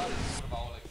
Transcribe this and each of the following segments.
Alles, Frau Oleg.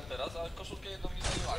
teraz, a koszulkę jedną mi zajęła.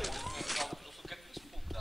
Koszulkę z pół. No,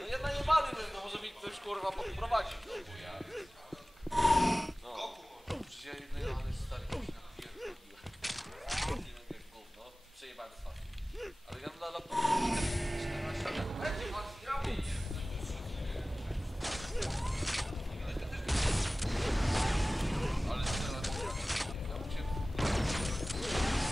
no jedna nie mamy, no może mi ktoś kurwa podprowadził. No, ja...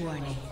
Warning.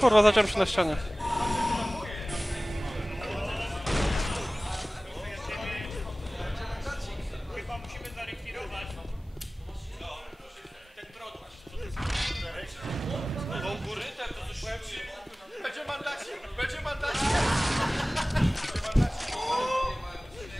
Kurwa, zacząłem się na ścianie.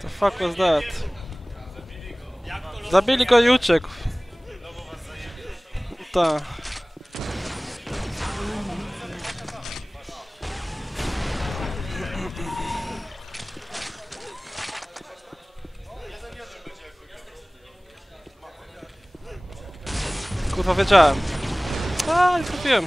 The fuck was that? Zabili go i uciekł. Tak. Kurwa wiedziałem. A, nie trafiłem.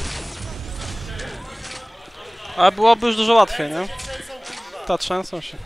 Ale byłoby już dużo łatwiej, nie? Ta, trzęsą się.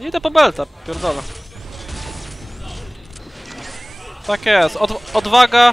Idę po belta, pierdolę. Tak jest, Od, odwaga.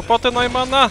Kłopoty Neumana.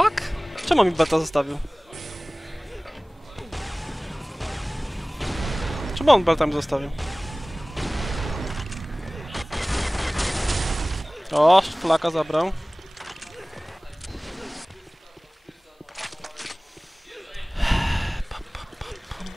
Fuck? Czemu mi beta zostawił? Czemu on belta mi zostawił? O, flaka zabrał.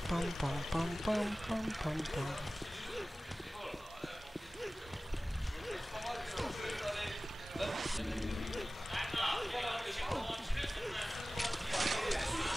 Pam, pam,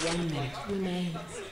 One minute remains.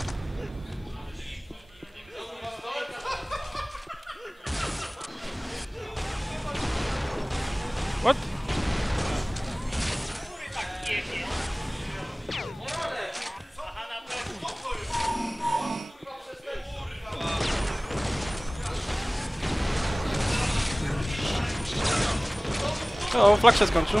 O, flag się skończył.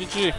GG.